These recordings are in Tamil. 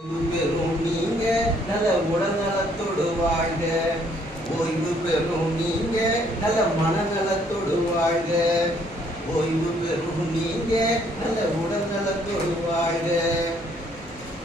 ஓய்வு பெறும் நீங்க நல்ல உடல்நலத்தோடு வாழ்க. ஓய்வு பெறும் நீங்க நல்ல மனநலத்தோடு வாழ்க. ஓய்வு பெறும் நீங்க நல்ல உடல்நலத்தோடு வாழ்க.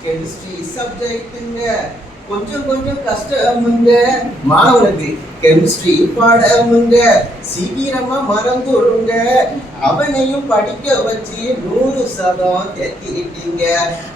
கெமிஸ்ட்ரி சப்ஜெக்ட்டுங்க. கொஞ்சம் கொஞ்சம் கஷ்டமுங்க மாணவனுக்கு கெமிஸ்ட்ரி பாடமுங்க சீக்கிரமா மறந்துடுங்க அவனையும் படிக்க வச்சு நூறு சதம் தேத்திட்டீங்க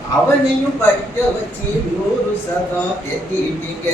அவனையும் படிக்க வச்சு நூறு சதம் தேத்திட்டீங்க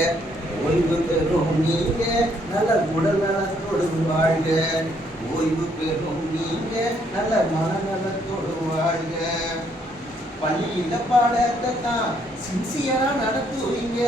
ஓய்வு பெறும் நீங்க. நல்ல உடல்நலத்தோடு வாழ்க. ஓய்வு பெறும் நீங்க. நல்ல மனநலத்தோடு வாழ்க. பள்ளியில பாடத்தை தான் சின்சியரா நடத்துவீங்க.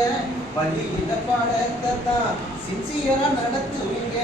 பள்ளியில பாடத்தை தான் சின்சியரா நடத்துவீங்க.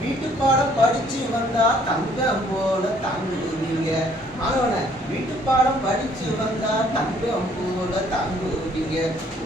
வீட்டு பாடம் படிச்சு வந்தா தங்கம் போல தங்குவீங்க. மாணவன வீட்டு பாடம் படிச்சு வந்தா தங்கம் போல தாங்குவீங்க.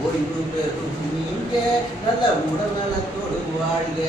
ஓய்வு பெறும் நீங்க நல்ல உடல்நலத்தோடு வாழ்க.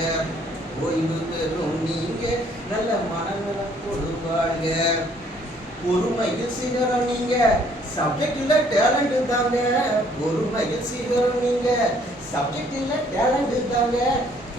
ஓய்வு பெறும் நீங்க நல்ல மனநலத்தோடு வாழ்க. பொறுமையில் சிகரம் நீங்க. சப்ஜெக்ட் இல்ல டேலண்ட் தாங்க. பொறுமையில் சிகரம் நீங்க. சப்ஜெக்ட் இல்ல டேலண்ட் தாங்க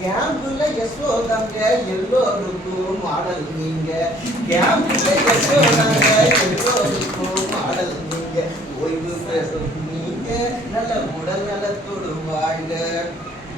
கேம்புல எஸ்ஓ தாங்க. எல்லோருக்கும் மாடல் நீங்க. கேம்புல எஸ்ஓ தாங்க. எல்லோருக்கும் மாடல் நீங்க. ஓய்வு பெறும் நீங்க. நல்ல உடல் நலத்தோடு வாழ்க.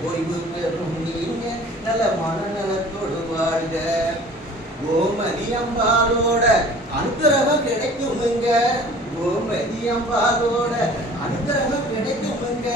ஓய்வு பெறும் நீங்க. நல்ல மனநலத்தோடு வாழ்க. கோமதி அம்பாலோட அனுகிரகம் கிடைக்குமுங்க. கோமதி அம்பாலோட அனுகிரகம் கிடைக்குமுங்க.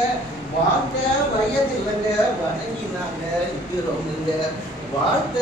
வாழ்த்த வயதில்லைங்க வணங்கி நாங்க நிற்கிறோமுங்க வாழ்த்த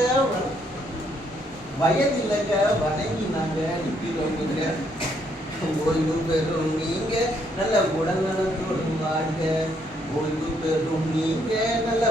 வயதில்லைங்க வணங்கி நாங்க நிற்கிறோமுங்க ஓய்வு பெறும் நீங்க நல்ல உடல்நலத்தோடு வாழ்க. ஓய்வு பெறும் நீங்க நல்ல